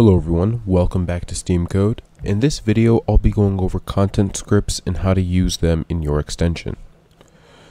Hello everyone, welcome back to SteamCode. In this video, I'll be going over content scripts and how to use them in your extension.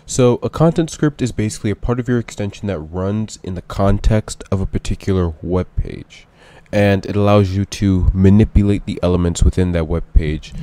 So a content script is basically a part of your extension that runs in the context of a particular web page. And it allows you to manipulate the elements within that web page.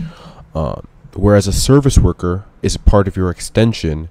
Um, whereas a service worker is a part of your extension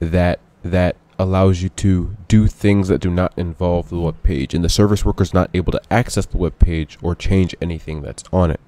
that that allows you to do things that do not involve the web page and the service worker is not able to access the web page or change anything that's on it.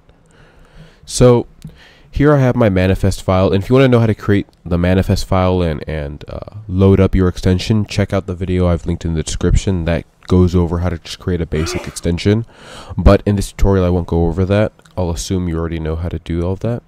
So here I have my manifest file and if you want to know how to create the manifest file and, and uh, load up your extension check out the video I've linked in the description that goes over how to just create a basic extension. But in this tutorial I won't go over that. I'll assume you already know how to do all of that.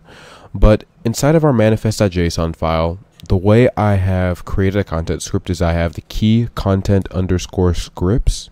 But inside of our manifest.json file the way I have created a content script is I have the key content underscore scripts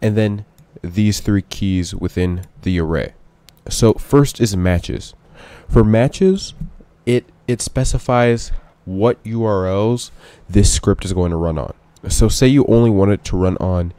and then these three keys within the array. So first is matches. For matches, it it specifies what URLs this script is going to run on. So say you only want it to run on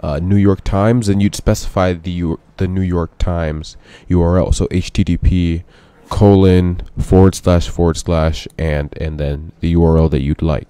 uh, New York Times, then you'd specify the the New York Times URL. So HTTP colon forward slash forward slash and and then the URL that you'd like.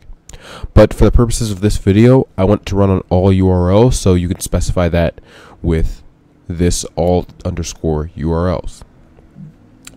But for the purposes of this video, I want to run on all URLs, so you can specify that with this all underscore URLs.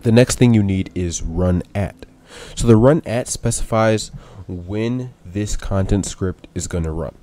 The next thing you need is run at. So the run at specifies when this content script is going to run.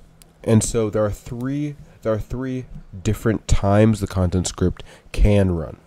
And so there are three there are three different times the content script can run.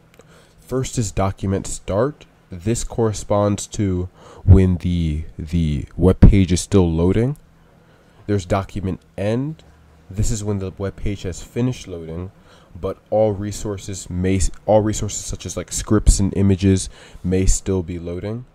First is document start. This corresponds to when the the web page is still loading. There's document end. This is when the web page has finished loading, but all resources may all resources such as like scripts and images may still be loading.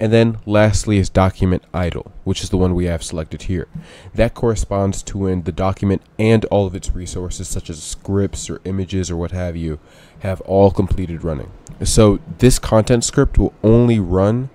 And then lastly is document idle, which is the one we have selected here. That corresponds to when the document and all of its resources, such as scripts or images or what have you, have all completed running. So this content script will only run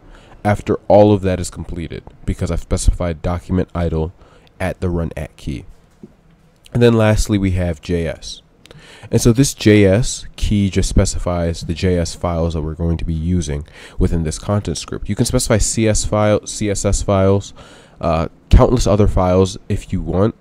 after all of that is completed because I've specified document idle at the run at key. And then lastly, we have JS. And so this JS key just specifies the JS files that we're going to be using within this content script. You can specify CS file, CSS files, uh, countless other files if you want,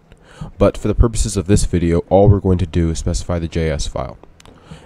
but for the purposes of this video, all we're going to do is specify the JS file.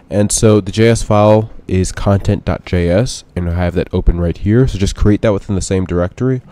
And so the JS file is content.js, and I have that open right here. So just create that within the same directory,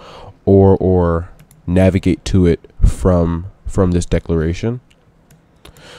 or or navigate to it from from this declaration.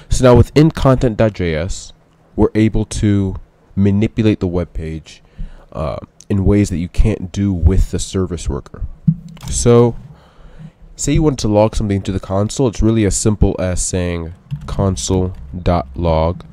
So now within content.js, we're able to manipulate the web page uh, in ways that you can't do with the service worker. So say you want to log something to the console, it's really as simple as saying console.log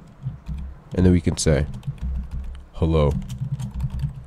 and then we can say hello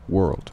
world.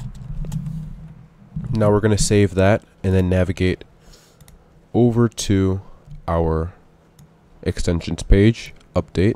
Now we're going to save that and then navigate over to our extensions page, update.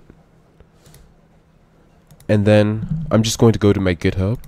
And then I'm just going to go to my GitHub.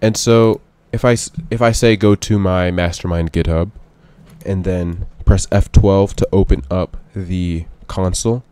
And so if I, if I say go to my mastermind GitHub and then press F12 to open up the console,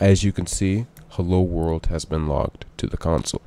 as you can see, hello world has been logged to the console.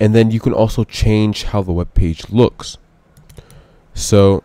And then you can also change how the web page looks. So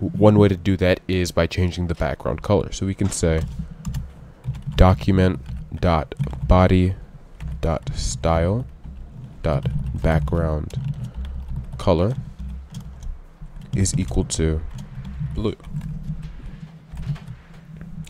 one way to do that is by changing the background color. So we can say document dot body dot style dot background color is equal to blue.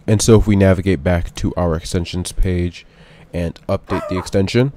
And so if we navigate back to our extensions page and update the extension,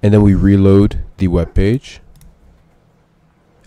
and then we reload the web page,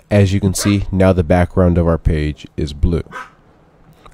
as you can see, now the background of our page is blue.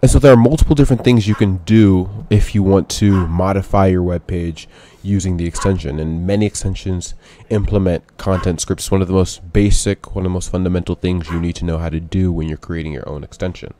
And so there are multiple different things you can do if you want to modify your web page using the extension. And many extensions implement content scripts. One of the most basic, one of the most fundamental things you need to know how to do when you're creating your own extension.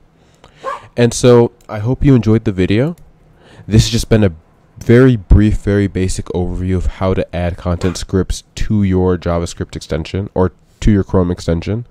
And so I hope you enjoyed the video. This has just been a very brief, very basic overview of how to add content scripts to your JavaScript extension or to your Chrome extension.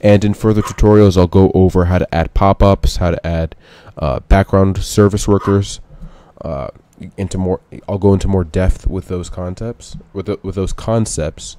And in further tutorials, I'll go over how to add pop-ups, how to add uh, background service workers, uh, into more. I'll go into more depth with those concepts with the, with those concepts,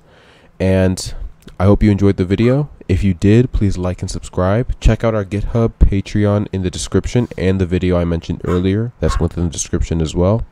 and I hope you enjoyed the video. If you did, please like and subscribe. Check out our GitHub, Patreon in the description, and the video I mentioned earlier. That's within the description as well.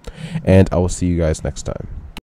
And I will see you guys next time.